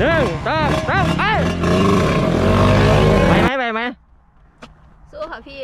หนึ่งสองสามไปไปไหมไปไหมสู้ค่ะพี่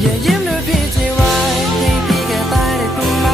อย่ายิ้มด้วยพี่ที่วายให้พี่แกตายได้คุณไหม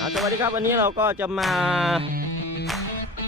อ่าสวัสดีครับวันนี้เราก็จะมา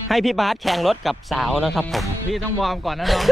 ให้พี่บาสแข่งรถกับสาวนะครับผม พี่ต้องวอร์มก่อนนะน้อง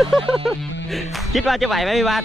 คิดว่าจะไหวไหมพี่บาส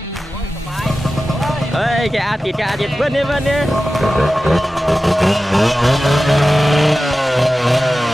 เฮ้ยแกอาติดแกอาติดเพื่อนนี่เพื่อนนี่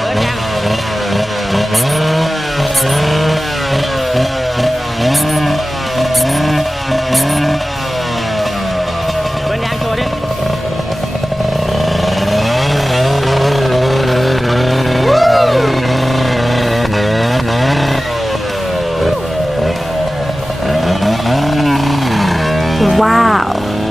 เพื่อนยัง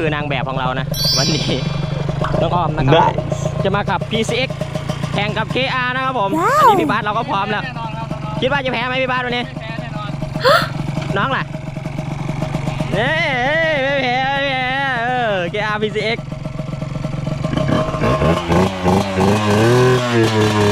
ครับอันนี้คือนางแบบของเรานะ วันนี้น้องออมนะครับ จะมาขับ PCX แข่งกับ KR นะครับผมอันนี้พี่บาสเราก็พร้อมแล้วแน่นอนครับน้องคิดว่าจะแพ้ไหมพี่บาสวันนี้ไม่แพ้แน่นอนน้องล่ะเอ้ยไม่แพ้ไม่แพ้เออ KR PCX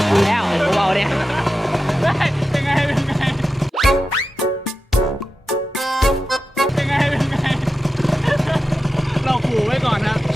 เอาแล้วไอ้กูเอาเนี่ย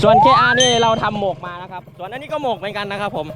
ส่วน KR นี่เราทำหมกมานะครับ ส่วนอันนี้ก็หมกเหมือนกันนะครับ ผม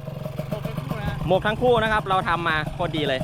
หมกทั้งคู่นะครับ เราทำมาโคตรดีเลย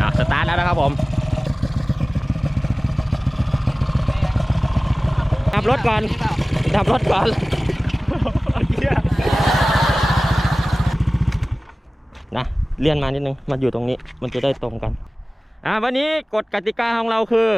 อะสตาร์ทแล้วนะครับผมดับรถก่อนดับรถก่อนนะเลื่อนมานิดนึงมาอยู่ตรงนี้มันจะได้ตรงกัน อ่าวันนี้กฎกติกาของเราคือ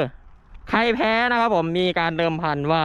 ใครแพ้นะครับผมมีการเดิมพันว่า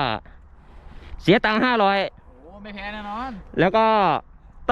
เสียตังค์ห้าร้อยโอ้ไม่แพ้แน่นอน แล้วก็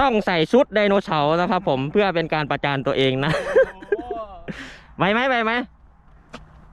ต้องใส่ชุดไดโนเสาร์นะครับผมเพื่อเป็นการประจานตัวเองนะโอ้ไหวไหมไหวไหม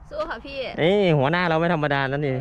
สู้ค่ะพี่นี่หัวหน้าเราไม่ธรรมดานั่นนี่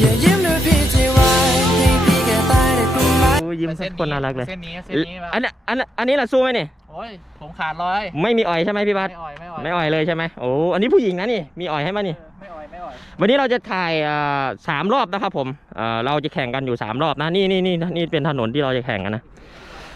อย่ายิ้มด้วยพี่ที่วายให้พี่แกตายได้คุณไหมอู้ยิ้มสักคนน่ารักเลยเส้นนี้เส้นนี้แบบอันนี้อันนี้อันนี้ล่ะสู้ไหมนี่โอ้ยผมขาดร้อยไม่มีอ่อยใช่ไหมพี่บัสไม่อ่อยไม่อ่อยไม่อ่อยเลยใช่ไหมโอ้อันนี้ผู้หญิงนะนี่มีอ่อยให้มานี่เออไม่อ่อยไม่อ่อยวันนี้เราจะถ่ายอ่าสามรอบนะครับผมอ่าเราจะแข่งกันอยู่สามรอบนะนี่นี่นี่นี่เป็นถนนที่เราจะแข่งกันนะ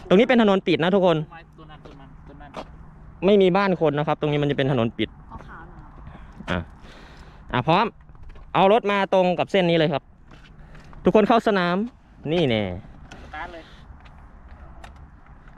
ตรงนี้เป็นถนนปิดนะทุกคนไม้ตัวนั้นตัวนั้นตัวนั้นไม่มีบ้านคนนะครับ ตรงนี้มันจะเป็นถนนปิดเอาขาวหน่อยอะอะพร้อม เอารถมาตรงกับเส้นนี้เลยครับ ทุกคนเข้าสนามนี่แน่ สตาร์ทเลย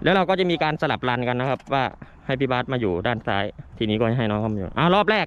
แล้วเราก็จะมีการสลับรันกันนะครับ ว่าให้พี่บาสมาอยู่ด้านซ้าย ทีนี้ก็ให้น้องเขามาอยู่อ่ารอบแรก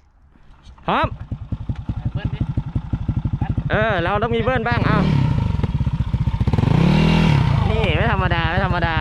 พร้อมเออ เราต้องมีเบิ้ลบ้างเอานี่ไม่ธรรมดาไม่ธรรมดา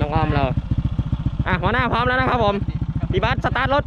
น้องออมเราอะหัวหน้าพร้อมแล้วนะครับผมพี่บาสสตาร์ทรถ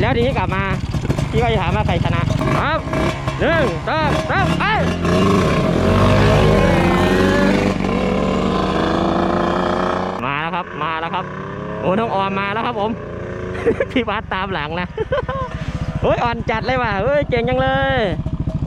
แล้วทีนี้กลับมาพี่ก็จะถามว่าใครชนะครับ หนึ่งสองสามไปมาแล้วครับมาแล้วครับ โอ้น้องออมมาแล้วครับผม พี่บาสตามหลังนะโอ้ยอ่อนจัดเลยว่ะเฮ้ยเก่งจังเลย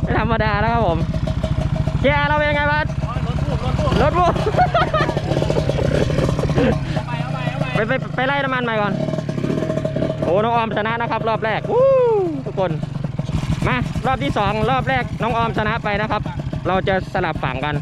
ไม่ธรรมดาแล้วครับผมแกเราเป็นยังไงบาสรถพูดรถบูเอาไปไปไปไล่น้ำมันมาก่อน โอ้น้องออมชนะนะครับ รอบแรกวู้ทุกคน มารอบที่สองรอบแรกน้องออมชนะไปนะครับ เราจะสลับฝั่งกัน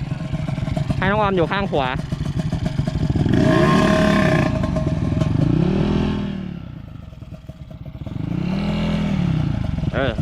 ให้น้องออมอยู่ข้างขวาเออ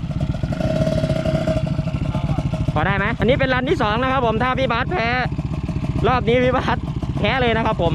พอได้ไหมอันนี้เป็นรันที่สองนะครับ ผมถ้าพี่บาสแพ้ รอบนี้พี่บาสแพ้เลยนะครับ ผม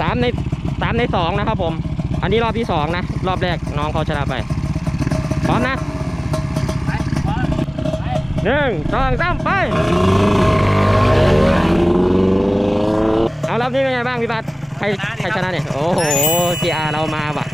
สามในสามในสองนะครับ ผม อันนี้รอบที่สองนะรอบแรกน้องเขาชนะไป พร้อมนะไปไปไปหนึ่งสองสามไป เอารอบนี้เป็นไงบ้างพี่บัสใครใครชนะเนี่ย โอ้โหทีอาเรามาว่ะ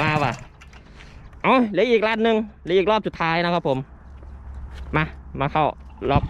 มาว่ะ เอาเหลืออีกรอบหนึ่งเหลืออีกรอบสุดท้ายนะครับผม มา มาเข้ารอบ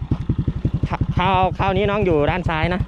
เข้าเข้าเข้านี้น้องอยู่ด้านซ้ายนะ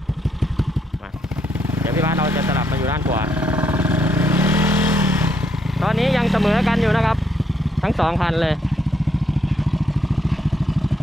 มา เดี๋ยวพี่บ้านเราจะสลับมาอยู่ด้านขวาเสมอกันอยู่นะครับ ทั้งสองคันเลย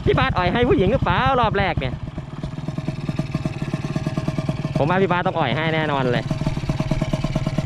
พี่บาสอ่อยให้ผู้หญิงหรือเปล่ารอบแรกเนี่ย ผมว่าพี่บาสต้องอ่อยให้แน่นอนเลย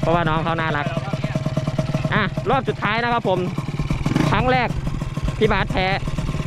เพราะว่าน้องเขาน่ารักเราก็เนี่ยอะ รอบสุดท้ายนะครับผมครั้งแรกพี่บาสแพ้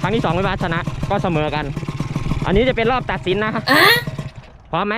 ครั้งที่สองพี่บาสชนะ ก็เสมอกัน อันนี้จะเป็นรอบตัดสินนะครับพร้อมไหม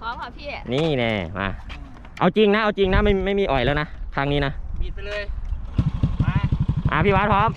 พร้อมค่ะพี่ นี่แน่มา เอาจริงนะ เอาจริงนะ ไม่ไม่มีอ่อยแล้วนะ ครั้งนี้นะ บีดไปเลยมา อะพี่บาสพร้อม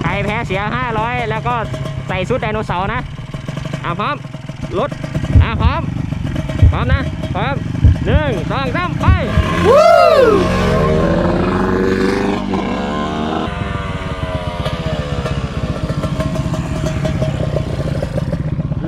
ใครแพ้เสียห้าร้อยแล้วก็ใส่ชุดไดโนเสาร์นะอะพร้อมรถอะพร้อม พร้อมนะพร้อมหนึ่งสองสามไป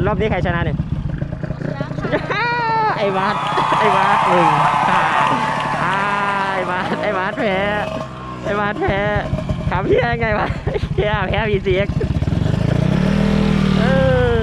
รอบนี้ใครชนะเนี่ยชนะค่ะไอ้บาสไอ้บาสมึงอ่าอ่าไอ้บาสไอ้บาสแพ้ ไอ้บาสแพ้ขับเพี้ยไงวะเพี้ยแพ้พีซีเอ็กเออ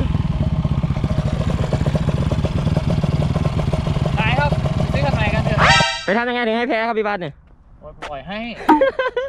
ขายครับซื้อกันไหนกันเถอะไปทำยังไงถึงให้แพ้ครับพี่บาสเนี่ย โอ้ยปล่อยให้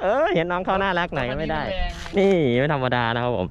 เออเห็นน้องเขาน่ารักหน่อยก็ไม่ได้ แรงนี่ไม่ธรรมดานะครับผม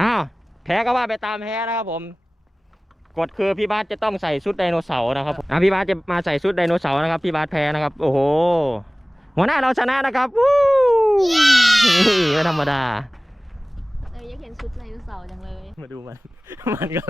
อ้าวแพ้ก็ว่าไปตามแพ้นะครับผม กฎคือพี่บาสจะต้องใส่ชุดไดโนเสาร์นะครับอะพี่บาสจะมาใส่ชุดไดโนเสาร์นะครับพี่บาสแพ้นะครับ โอ้โห หัวหน้าเราชนะนะครับวู้นี่ไม่ธรรมดา เอออยากเห็นชุดไดโนเสาร์จังเลย มาดูมัน มันก็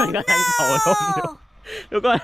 มันกำลังเป่าลมอยู่ทุกคน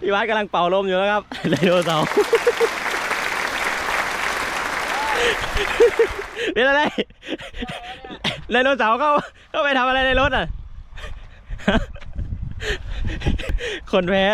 พี่บาสกำลังเป่าลมอยู่นะครับไดโนเสาร์เป็นอะไรไดโนเสาร์เข้าเข้าไปทำอะไรในรถอะ คนแพ้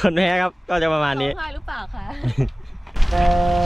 คนแพ้ครับก็จะประมาณนี้ ร้องไห้หรือเปล่าคะ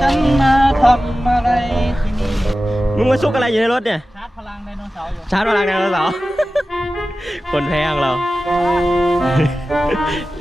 ฉันมาทำอะไรที่นี่มึงมาซุกอะไรอยู่ในรถเนี่ย ชาร์จพลังไดโนเสาร์อยู่ ชาร์จพลังไดโนเสาร์คนแพ้ของเรา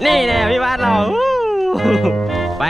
นี่แน่พี่บ้านเราวู้ไป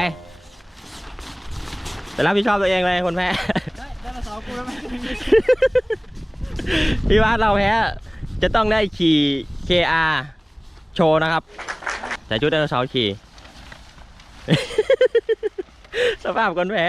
แต่รับผิดชอบตัวเองเลยคนแพ้ ได้ไดโนเสาร์กูแล้วไหมพี่บ้านเราแพ้จะต้องได้ขี่ KR โชว์นะครับใส่ชุดไดโนเสาร์ขี่ สภาพคนแพ้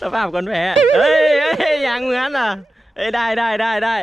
สภาพคนแพ้เฮ้ยเฮ้ยอย่างเหมือนอะเอ้ยได้ได้ได้ได้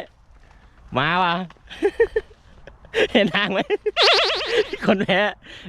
มาว่ะ เห็นทางไหม คนแพ้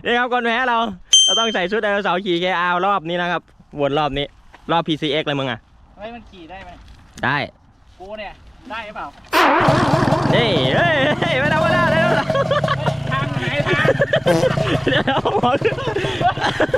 นี่ครับคนแพ้เรา เราต้องใส่ชุดไดโนเสาร์ขี่ KR รอบนี้นะครับ วนรอบนี้ รอบ PCX เลยมึงอะ เฮ้ยมันขี่ได้ไหม ได้ กูเนี่ย ได้หรือเปล่า นี่เฮ้ยเฮ้ยไม่ธรรมดาเลยนะ ทางไหนทาง เดี๋ยวเอาหมอน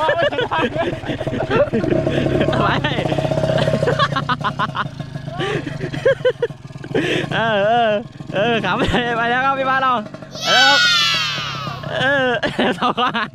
ว่าไม่ทางเลยไปเออเออเออขับไปแล้วครับพี่บ้านเราไปแล้วครับเออสองข้าง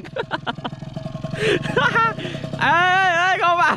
เอ้ยเอ้ยเข้ามา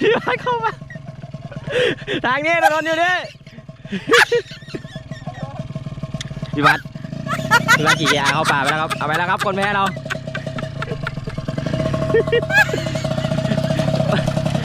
พี่บ้านเข้ามาทางนี้ถนนอยู่นี่พี่บัส พี่บัสขี่ยาเข้าป่าไปแล้วครับ เอาไปแล้วครับ คนแพ้เรา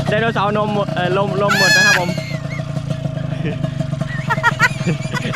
ไดโนเสาร์นมหมดเออลมลมหมดนะครับผม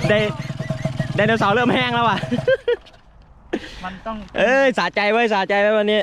ไดไดโนเสาร์เริ่มแห้งแล้วอะ มันต้องเอ้ยสะใจไว้ยสะใจไว้วันนี้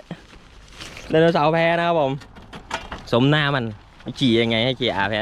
ไดโนเสาร์แพ้นะครับผม สมหน้ามันขี่ยังไงให้ขี่อาแพ้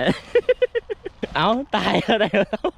เอาตายแล้วไดโนเสาร์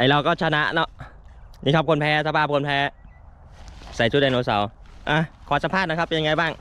ไอเราก็ชนะเนาะนี่ครับคนแพ้สภาพคนแพ้ ใส่ชุดไดโนเสาร์อะขอสัมภาษณ์นะครับเป็นยังไงบ้าง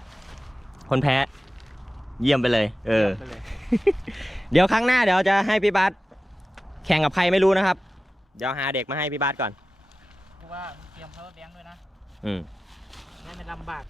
คนแพ้ เยี่ยมไปเลย เออไปเลยเดี๋ยวครั้งหน้าเดี๋ยวจะให้พี่บัสแข่งกับใครไม่รู้นะครับ เดี๋ยวหาเด็กมาให้พี่บัสก่อนเพราะว่าเตรียมเขาแบงค์ด้วยนะ อืมไม่เป็นลำบาก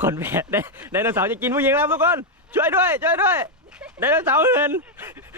คนแพ้ได้ไดโนเสาร์จะกินผู้หญิงแล้วทุกคน ช่วยด้วย ช่วยด้วย ไดโนเสาร์เหิน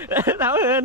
ไดโนเสาร์เหิน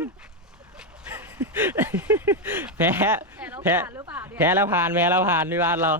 แพ้ แต่เราแพ้ ผ่านหรือเปล่าเนี่ยแพ้แล้วผ่านแพ้แล้วผ่านพี่บัสเรา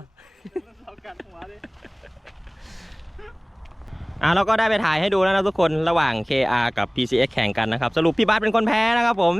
เรากัดหัวดิอะเราก็ได้ไปถ่ายให้ดูแล้วนะทุกคนระหว่าง KR กับ PCX แข่งกันนะครับ สรุปพี่บัสเป็นคนแพ้นะครับผม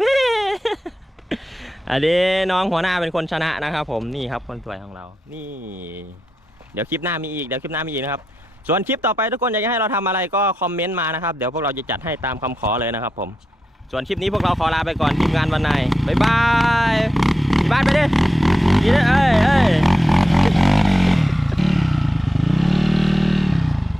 อันนี้น้องหัวหน้าเป็นคนชนะนะครับ ผมนี่ครับคนสวยของเรา นี่ เดี๋ยวคลิปหน้ามีอีกเดี๋ยวคลิปหน้ามีอีกนะครับ ส่วนคลิปต่อไปทุกคนอยากจะให้เราทำอะไรก็คอมเมนต์มานะครับ เดี๋ยวพวกเราจะจัดให้ตามคำขอเลยนะครับผม ส่วนคลิปนี้พวกเราขอลาไปก่อนทีมงานวันในบ๊ายบายบ้านไปดิเอ้ยเอ้ย